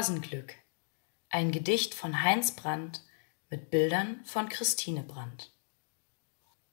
Hasenglück. Ein Gedicht von Heinz Brandt mit Bildern von Christine Brandt.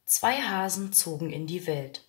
Zwei Hasen zogen in die Welt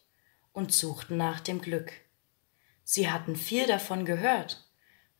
und suchten nach dem Glück. Sie hatten viel davon gehört,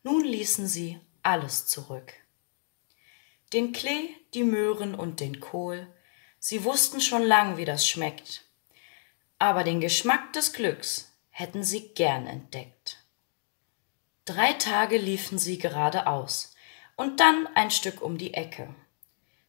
nun ließen sie alles zurück. Den Klee, die Möhren und den Kohl, sie wussten schon lang, wie das schmeckt, aber den Geschmack des Glücks hätten sie gern entdeckt. Drei Tage liefen sie geradeaus und dann ein Stück um die Ecke.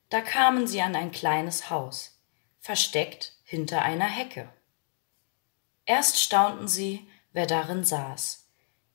Da kamen sie an ein kleines Haus, versteckt hinter einer Hecke. Erst staunten sie, wer darin saß,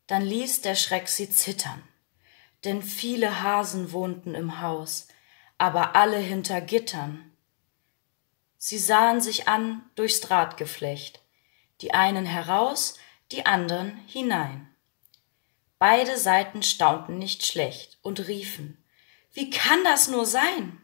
dann ließ der Schreck sie zittern, denn viele Hasen wohnten im Haus, aber alle hinter Gittern. Sie sahen sich an durchs Drahtgeflecht, die einen heraus, die andern hinein. Beide Seiten staunten nicht schlecht und riefen, wie kann das nur sein?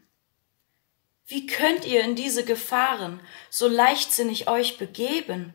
Wie könnt ihr in diese Gefahren so leichtsinnig euch begeben?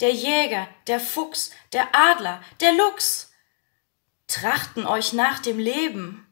Der Jäger, der Fuchs, der Adler, der Luchs trachten euch nach dem Leben.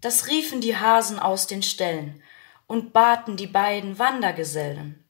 Das riefen die Hasen aus den Ställen und baten die beiden Wandergesellen,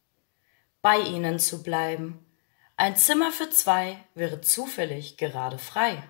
bei ihnen zu bleiben ein Zimmer für zwei wäre zufällig gerade frei.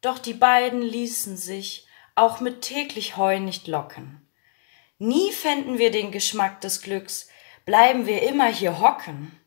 Doch die beiden ließen sich auch mit täglich Heu nicht locken. Nie fänden wir den Geschmack des Glücks, bleiben wir immer hier hocken.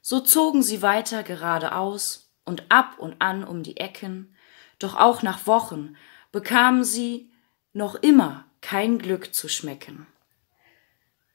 So zogen sie weiter geradeaus und ab und an um die Ecken, doch auch nach Wochen bekamen sie noch immer kein Glück zu schmecken.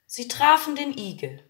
Sie trafen den Igel,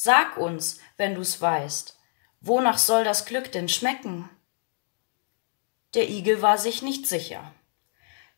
Sag uns, wenn du's weißt, wonach soll das Glück denn schmecken? Der Igel war sich nicht sicher.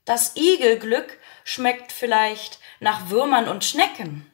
Das Igelglück schmeckt vielleicht nach Würmern und Schnecken.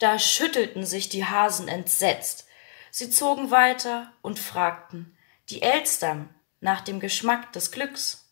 Da schüttelten sich die Hasen entsetzt. Sie zogen weiter und fragten die Elstern nach dem Geschmack des Glücks.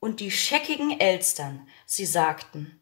Und die scheckigen Elstern, sie sagten,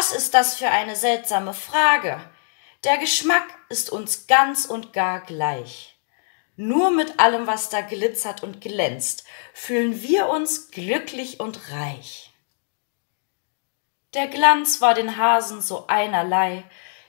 was ist das für eine seltsame Frage? Der Geschmack ist uns ganz und gar gleich. Nur mit allem, was da glitzert und glänzt, fühlen wir uns glücklich und reich. Der Glanz war den Hasen so einerlei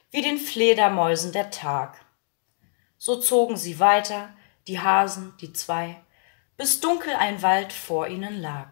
wie den Fledermäusen der Tag. So zogen sie weiter, die Hasen, die zwei, bis dunkel ein Wald vor ihnen lag.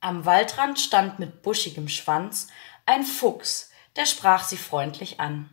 Am Waldrand stand mit buschigem Schwanz ein Fuchs, der sprach sie freundlich an.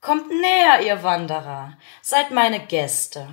Kommt näher, ihr Wanderer, seid meine Gäste,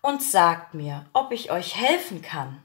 und sagt mir, ob ich euch helfen kann.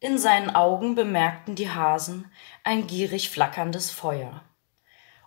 In seinen Augen bemerkten die Hasen ein gierig flackerndes Feuer.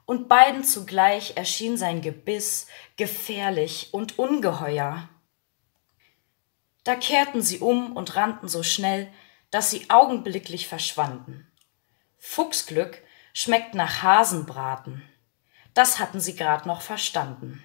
Und beiden zugleich erschien sein Gebiss gefährlich und ungeheuer. Da kehrten sie um und rannten so schnell, dass sie augenblicklich verschwanden. Fuchsglück schmeckt nach Hasenbraten. Das hatten sie grad noch verstanden.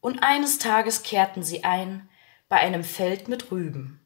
Und eines Tages kehrten sie ein bei einem Feld mit Rüben.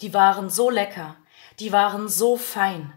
Die waren so lecker, die waren so fein,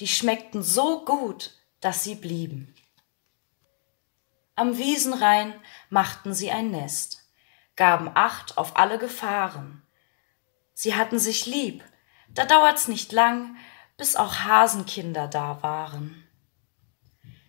die schmeckten so gut, dass sie blieben. Am Wiesenrhein machten sie ein Nest, gaben Acht auf alle Gefahren. Sie hatten sich lieb da dauert's nicht lang, bis auch Hasenkinder da waren.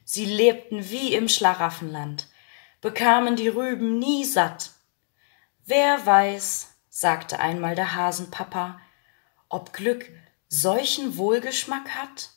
Sie lebten wie im Schlaraffenland, bekamen die Rüben nie satt. Wer weiß, sagte einmal der Hasenpapa, ob Glück solchen Wohlgeschmack hat?